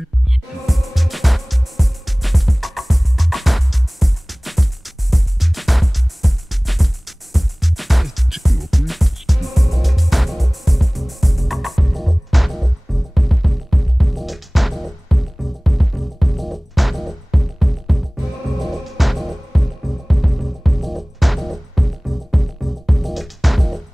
sleep.